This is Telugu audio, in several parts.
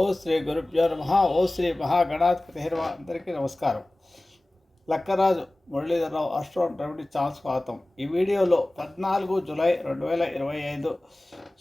ఓ శ్రీ గురుభ్యో నమ ఓ శ్రీ మహాగణాధిపతి అందరికీ నమస్కారం. లక్కరాజు మురళీధరరావు అస్ట్రోన్ రెమెడీ ఛాన్స్ స్వాగతం. ఈ వీడియోలో పద్నాలుగు జూలై రెండు వేల ఇరవై ఐదు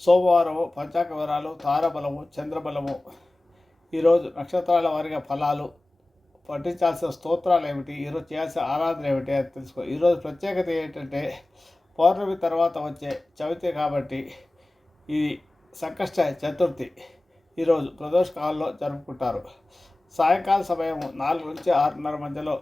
సోమవారము పంచాక వివరాలు తారబలము చంద్రబలము ఈరోజు నక్షత్రాల వారిగా ఫలాలు పఠించాల్సిన స్తోత్రాలు ఏమిటి ఈరోజు చేయాల్సిన ఆరాధన ఏమిటి అని తెలుసుకో ఈరోజు ప్రత్యేకత ఏంటంటే పౌర్ణమి తర్వాత వచ్చే చవితి కాబట్టి ఇది సంకష్ట చతుర్థి. ఈరోజు ప్రదోష్ కాలంలో జరుపుకుంటారు. సాయంకాల సమయం నాలుగు నుంచి ఆరున్నర మధ్యలో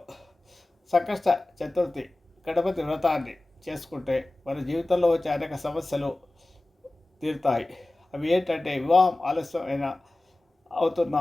సంకష్ట చతుర్థి గణపతి వ్రతాన్ని చేసుకుంటే మన జీవితంలో వచ్చే అనేక సమస్యలు తీరుతాయి. అవి ఏంటంటే వివాహం ఆలస్యమైన అవుతున్న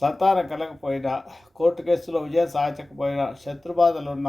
సంతానం కలగకపోయినా కోర్టు కేసులో విజయం సాధించకపోయినా శత్రుబాధలున్న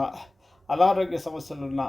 అనారోగ్య సమస్యలున్నా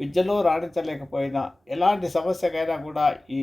విద్యలో రాణించలేకపోయినా ఎలాంటి సమస్యకైనా కూడా ఈ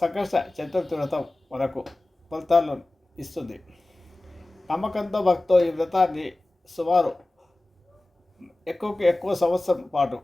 సంకష్ట చతుర్థి వ్రతం మనకు ఫలితాలను ఇస్తుంది. నమ్మకంతో భక్తితో ఈ వ్రతాన్ని సుమారు ఎక్కువకి ఎక్కువ సంవత్సరం పాటు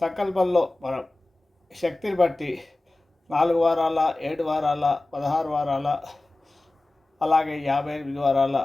సంకల్పంలో మనం శక్తిని బట్టి నాలుగు వారాల ఏడు వారాల పదహారు వారాల అలాగే యాభై ఎనిమిది వారాల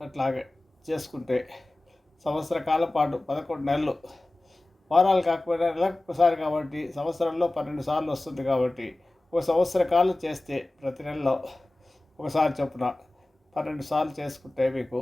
అట్లాగే చేసుకుంటే సంవత్సర కాలం పాటు పదకొండు నెలలు. వారాలు కాకపోయినా నెలకు ఒకసారి కాబట్టి సంవత్సరంలో పన్నెండు సార్లు వస్తుంది కాబట్టి ఒక సంవత్సర కాలం చేస్తే ప్రతి నెలలో ఒకసారి చొప్పున పన్నెండు సార్లు చేసుకుంటే మీకు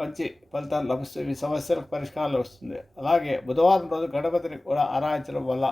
మంచి ఫలితాలు లభిస్తుంది మీ సమస్యలకు పరిష్కారం వస్తుంది. అలాగే బుధవారం రోజు గణపతిని కూడా ఆరాధించడం వల్ల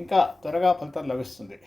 ఇంకా త్వరగా ఫలితం లభిస్తుంది.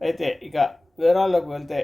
అయితే ఇక వివరాల్లోకి వెళ్తే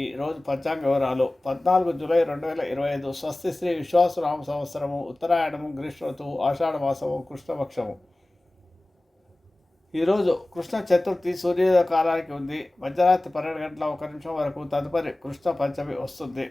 ఈ రోజు పంచాంగ వివరాలు. పద్నాలుగు జూలై రెండు వేల ఇరవై ఐదు స్వస్తి శ్రీ విశ్వాసరామ సంవత్సరము ఉత్తరాయణము గ్రీష్మ ఋతువు ఆషాఢ మాసము కృష్ణపక్షము. ఈరోజు కృష్ణ చతుర్థి సూర్యోదయ కాలానికి ఉంది. మధ్యరాత్రి పన్నెండు గంటల ఒక నిమిషం వరకు తదుపరి కృష్ణ పంచమి వస్తుంది.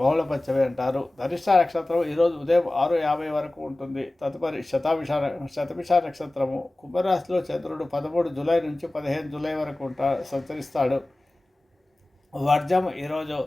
బహుళ పంచమి అంటారు. ధనిష్ట నక్షత్రం ఈరోజు ఉదయం ఆరు యాభై వరకు ఉంటుంది. తదుపరి శతాభిష శతభిష నక్షత్రము కుంభరాశిలో చంద్రుడు పదమూడు జూలై నుంచి పదిహేను జూలై వరకు ఉంటా సంచరిస్తాడు. వర్జం ఈరోజు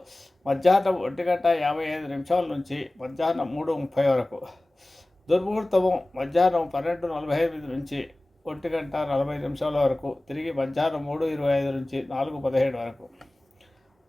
మధ్యాహ్నం ఒంటి గంట యాభై ఐదు నిమిషాల నుంచి మధ్యాహ్నం మూడు ముప్పై వరకు. దుర్ముహూర్తము మధ్యాహ్నం పన్నెండు నలభై ఎనిమిది నుంచి ఒంటి గంట నలభై నిమిషాల వరకు తిరిగి మధ్యాహ్నం మూడు ఇరవై ఐదు నుంచి నాలుగు పదిహేడు వరకు.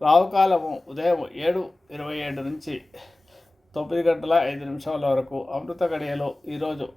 రావుకాలము ఉదయం ఏడు ఇరవై ఏడు నుంచి తొమ్మిది గంటల ఐదు నిమిషాల వరకు. అమృత గడియలో ఈరోజు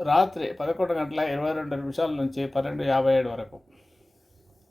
రాత్రి పదకొండు గంటల ఇరవై రెండు నిమిషాల నుంచి పన్నెండు యాభై ఏడు వరకు.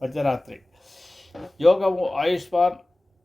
మధ్యరాత్రి. యోగము ఆయుష్మాన్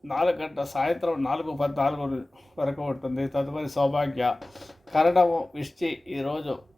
నాలుగు గంటల సాయంత్రం నాలుగు పద్నాలుగు వరకు ఉంటుంది. తదుపరి సౌభాగ్య. కరణము విష్టి ఈరోజు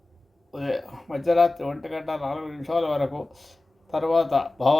మధ్యరాత్రి ఒంటి గంట నాలుగు నిమిషాల వరకు తర్వాత భవ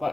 ప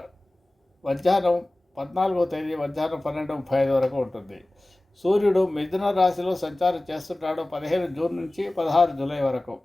మధ్యాహ్నం పద్నాలుగో తేదీ మధ్యాహ్నం పన్నెండు ముప్పై ఐదు వరకు ఉంటుంది. సూర్యుడు మిథున రాశిలో సంచారం చేస్తుంటాడు పదిహేను జూన్ నుంచి పదహారు జూలై వరకు.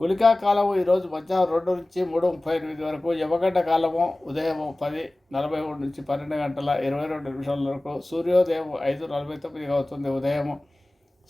గుళికా కాలము ఈరోజు మధ్యాహ్నం రెండు నుంచి మూడు ముప్పై ఎనిమిది వరకు యమగంట కాలము ఉదయం పది నలభై మూడు నుంచి పన్నెండు గంటల ఇరవై రెండు నిమిషాల వరకు సూర్యోదయం ఐదు నలభై తొమ్మిది అవుతుంది ఉదయం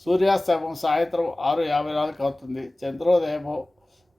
సూర్యాస్తమయం సాయంత్రం ఆరు యాభై నాలుగు అవుతుంది. చంద్రోదయము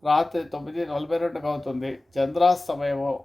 రాత్రి తొమ్మిది నలభై రెండుకి అవుతుంది. చంద్రాస్తమయము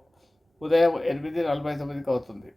ఉదయం ఎనిమిది నలభై తొమ్మిదికి అవుతుంది.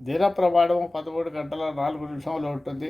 దిన ప్రమాణము పదమూడు గంటల నాలుగు నిమిషంలో ఉంటుంది.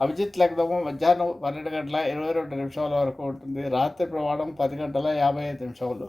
అభిజిత్ లగ్నము మధ్యాహ్నం పన్నెండు గంటల ఇరవై రెండు నిమిషాల వరకు ఉంటుంది. రాత్రి ప్రమాణం పది గంటల యాభై ఐదు నిమిషాలు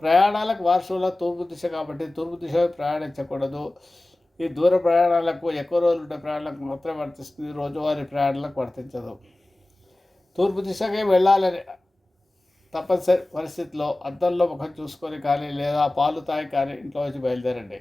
ప్రయాణాలకు వార్షుల తూర్పు దిశ కాబట్టి తూర్పు దిశ ప్రయాణించకూడదు. ఈ దూర ప్రయాణాలకు ఎక్కువ రోజులు ఉండే ప్రయాణాలకు మాత్రమే వర్తిస్తుంది. రోజువారీ ప్రయాణాలకు వర్తించదు. తూర్పు దిశకే వెళ్ళాలని తప్పనిసరి పరిస్థితిలో అద్దంలో ముఖం చూసుకొని కానీ లేదా పాలు తాగి కానీ ఇంట్లో వచ్చి బయలుదేరండి.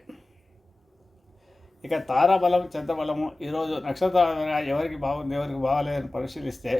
ఇక తారాబలం చంద్రబలము ఈరోజు నక్షత్రాలుగా ఎవరికి బాగుంది ఎవరికి బాగలేదని పరిశీలిస్తే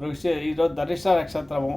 వృక్ష ఈరోజు ధనిష్ట నక్షత్రము.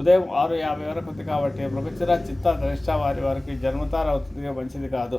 ఉదయం ఆరు యాభై వరకు ఉంది కాబట్టి మృగచిర చిత్త ధనిష్ట వారి వారికి జన్మతార అవుతుంది. మంచిది కాదు.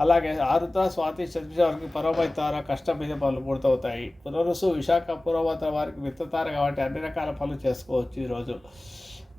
అలాగే ఆరుత స్వాతి చతుర్దశి వారికి పరోమై తార కష్టం మీద పనులు పూర్తవుతాయి. పునరుసు విశాఖ పూర్వత వారికి మిత్రతార కాబట్టి అన్ని రకాల పనులు చేసుకోవచ్చు ఈరోజు.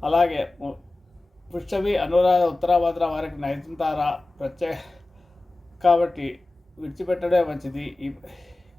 అలాగే ము- అనురాధ ఉత్తరాభద్ర వారికి నైతంతార ప్రత్యేక కాబట్టి విడిచిపెట్టడమే మంచిది. ఈ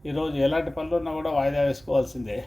ఈరోజు ఎలాంటి పనులు ఉన్నా కూడా వాయిదా వేసుకోవాల్సిందే.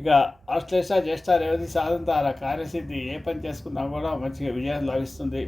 ఇక ఆశ్లేష జ్యేష్ఠ రేవతి సాధంతార కార్యసిద్ధి ఏ పని చేసుకున్నా కూడా మంచిగా విజయం లభిస్తుంది.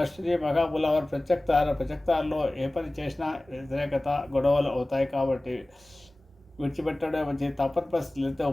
అశ్విని మహాబులవర్ ప్రత్యక్తార ప్రత్యక్తారలో ఏ పని చేసినా వ్యతిరేకత గొడవలు అవుతాయి కాబట్టి విడిచిపెట్టడం మంచి తప్పని పరిస్థితులు అయితే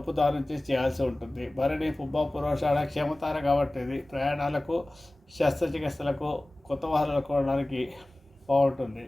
చేసి చేయాల్సి ఉంటుంది. భరణి పుబ్బ పురోషాడ క్షేమతార కాబట్టి ఇది ప్రయాణాలకు శస్త్రచికిత్సలకు కొత్త వాహనాలు కొనడానికి బాగుంటుంది.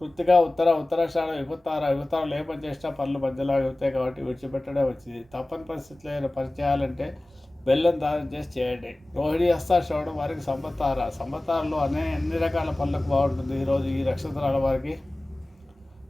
కృతిగా ఉత్తర ఉత్తరాషాఢ ఎగుతారు? ఎగుతారు? ఏ పని చేసినా పనులు మధ్యలో ఎగుతాయి కాబట్టి విడిచిపెట్టడం వచ్చింది తప్పని పరిస్థితిలో ఏదైనా పని చేయాలంటే బెల్లం దానం చేసి చేయండి. రోహిణి హస్తాశ్రవణం వారికి సంబత్తార సంబతారలో అనే అన్ని రకాల పనులకు బాగుంటుంది. ఈరోజు ఈ నక్షత్రాల వారికి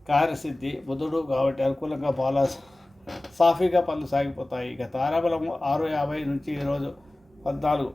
కార్యసిద్ధి బుధుడు కాబట్టి అనుకూలంగా బాగా సాఫీగా పనులు సాగిపోతాయి. ఇక తారాబలము ఆరు యాభై నుంచి ఈరోజు పద్నాలుగు.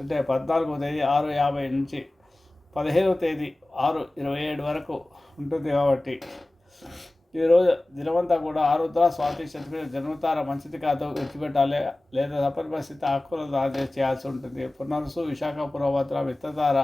అంటే పద్నాలుగో తేదీ ఆరు యాభై నుంచి పదిహేనవ తేదీ ఆరు ఇరవై ఏడు వరకు ఉంటుంది కాబట్టి ఈరోజు దినమంతా కూడా ఆరుద్ర స్వాతి శతమి జన్మతార మంచిది కాదు విడిచిపెట్టాలి. లేదా తప్పని పరిస్థితి ఆకుకూర దాని చేయాల్సి ఉంటుంది. పునరుసు విశాఖ పురభద్ర మిత్రధార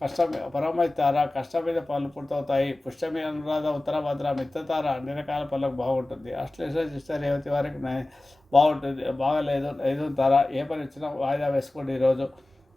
కష్టం పరమైతార కష్టం మీద పనులు పూర్తవుతాయి. పుష్యమి అనురాధ ఉత్తరభద్ర మిత్రతార అన్ని రకాల పనులకు బాగుంటుంది. అశ్లేష చేస్తే రేవతి వారికి బాగుంటుంది. బాగలేదు ఐదు తార ఏ పని ఇచ్చినా వాయిదా వేసుకోండి ఈరోజు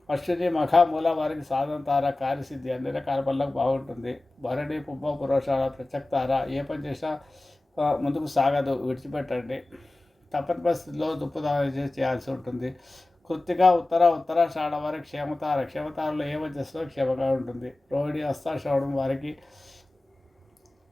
అశ్విని మఖ మూల వారికి సాధన తార కార్యసిద్ధి అన్ని రకాల పనులకు బాగుంటుంది. భరణి పుబ్బ పురోషాల ప్రత్యక్తార ఏ పని చేసినా ముందుకు సాగదు. విడిచిపెట్టండి. తప్పని పరిస్థితుల్లో దుప్పుదానం చేసి చేయాల్సి ఉంటుంది. కృత్తిగా ఉత్తర ఉత్తరాషాఢ వారికి క్షేమతార క్షేమతారలో ఏ వచ్చేస్తో క్షేమంగా ఉంటుంది. రోహిణి హస్తాశ్రవణం వారికి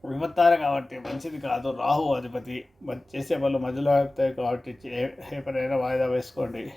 విమత్తార కాబట్టి మంచిది కాదు. రాహు అధిపతి. మరి చేసే పనులు మధ్యలో అవుతాయి కాబట్టి ఏ- ఏ పనైనా వాయిదా వేసుకోండి.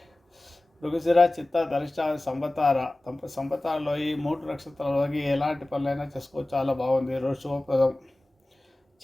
మృగశిర చిత్త దరిష్ట సంబతార సంప- సంబతారలో ఈ మూడు నక్షత్రాలకి ఎలాంటి పనులైనా చేసుకోవచ్చు చాలా బాగుంది. రోజు శుభప్రదం.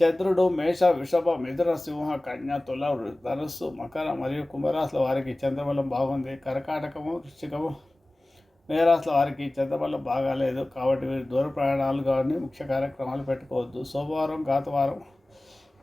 చంద్రుడు మేష వృషభ మిథున సింహ కన్య తుల ధనస్సు మకర మరియు కుంభరాశుల వారికి చంద్రబలం బాగుంది. కర్కాటకము వృశ్చికము మేరాశుల వారికి చంద్రబలం బాగాలేదు. కాబట్టి వీరు దూర ప్రయాణాలు కానీ ముఖ్య కార్యక్రమాలు పెట్టుకోవద్దు. సోమవారం గాతవారం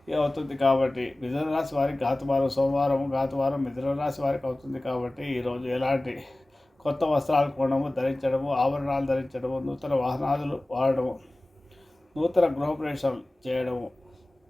అవుతుంది కాబట్టి? మిథున రాశి వారికి ఘాతవారం సోమవారం ఘాతవారం మిథున రాశి వారికి అవుతుంది కాబట్టి ఈరోజు ఎలాంటి కొత్త వస్త్రాలు కొనడము ధరించడము ఆభరణాలు ధరించడము నూతన వాహనాలు వాడడము నూతన గృహప్రవేశం చేయడము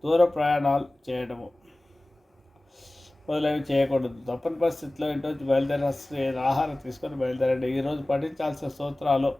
దూర ప్రయాణాలు చేయడము మొదలైనవి చేయకూడదు. తప్పని పరిస్థితిలో ఇంటి నుంచి ఆహారం తీసుకొని బయలుదేరండి. ఈరోజు పఠించాల్సిన స్తోత్రాలు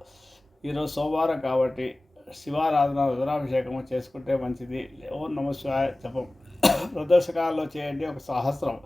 ఈరోజు సోమవారం కాబట్టి శివారాధన రుద్రాభిషేకము చేసుకుంటే మంచిది. ఓం నమ జపం. ప్రదర్శకాల్లో చేయండి ఒక సహస్రం.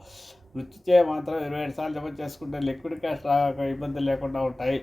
వృత్తి చేయ మాత్రం ఇరవై ఏడు సార్లు జపం చేసుకుంటే లిక్విడ్ క్యాష్ రాక ఇబ్బంది లేకుండా ఉంటాయి.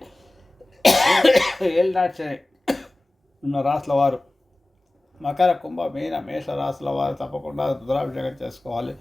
ఏళ్ళనాటి శని ఉన్న రాసుల వారు. మకర కుంభ మీన మేష రాసుల వారు తప్పకుండా రుద్రాభిషేకం చేసుకోవాలి.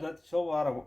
ప్రతి సోమవారం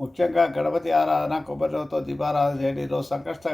ముఖ్యంగా గణపతి ఆరాధన కొబ్బరితో దీపారాధన చేయండి. ఈరోజు సంకష్ట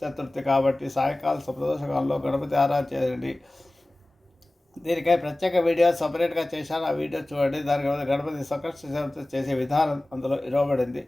చతుర్థి కాబట్టి సాయంకాలం ప్రదోషకాలంలో గణపతి ఆరాధన చేయండి. దీనికై ప్రత్యేక వీడియో సపరేట్గా చేశాను. ఆ వీడియో చూడండి. దానికి బదులు గణపతి సంకష్ట చతుర్థి చేసే విధానం అందులో ఇవ్వబడింది.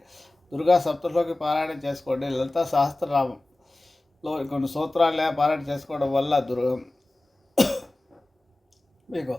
దుర్గా సప్తలోకి పారాయణం చేసుకోండి. లలిత సహస్రనామంలో కొన్ని సూత్రాలు పారాయణ చేసుకోవడం వల్ల దుర్గ మీకు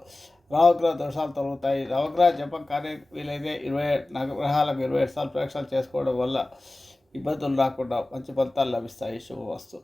రావగ్రహ దోషాలు తొలగుతాయి. నవగ్రహ జపం కానీ వీలైతే ఇరవై నవగ్రహాలకు ఇరవై ఏడు సార్లు ప్రేక్షలు చేసుకోవడం వల్ల ఇబ్బందులు రాకుండా మంచి ఫలితాలు లభిస్తాయి శుభవస్తు